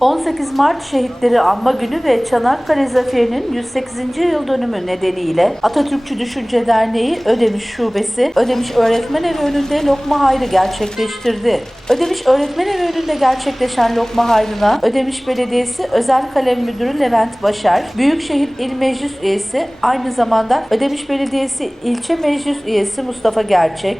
18 Mart Şehitleri Anma Günü ve Çanakkale Zaferi'nin 108. yıl dönümü nedeniyle Atatürkçü Düşünce Derneği Ödemiş Şubesi Ödemiş Öğretmen Evi önünde lokma hayrı gerçekleştirdi. Ödemiş Öğretmen Evi önünde gerçekleşen lokma hayrına Ödemiş Belediyesi Özel Kalem Müdürü Levent Başar, Büyükşehir İl Meclis Üyesi aynı zamanda Ödemiş Belediyesi İlçe Meclis Üyesi Mustafa Gerçek,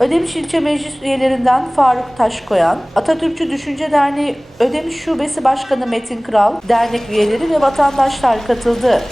Ödemiş İlçe Meclis üyelerinden Faruk Taşkoyan, Atatürkçü Düşünce Derneği Ödemiş Şubesi Başkanı Metin Kral, dernek üyeleri ve vatandaşlar katıldı.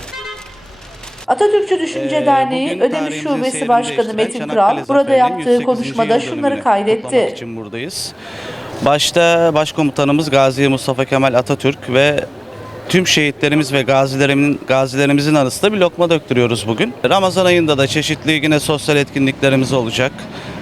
Atatürkçü Düşünce Ee, Derneği tarihimizin Şubesi Başkanı Metin Kral burada yaptığı 108. konuşmada şunları kaydetti. için buradayız. Başta Başkomutanımız Gazi Mustafa Kemal Atatürk ve tüm şehitlerimiz ve gazilerimizin, gazilerimizin arasında bir lokma döktürüyoruz bugün. Ramazan ayında da çeşitli yine sosyal etkinliklerimiz olacak.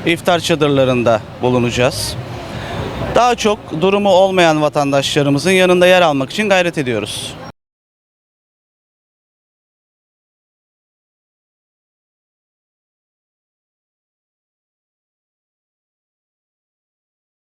İftar çadırlarında bulunacağız. Daha çok durumu olmayan vatandaşlarımızın yanında yer almak için gayret ediyoruz.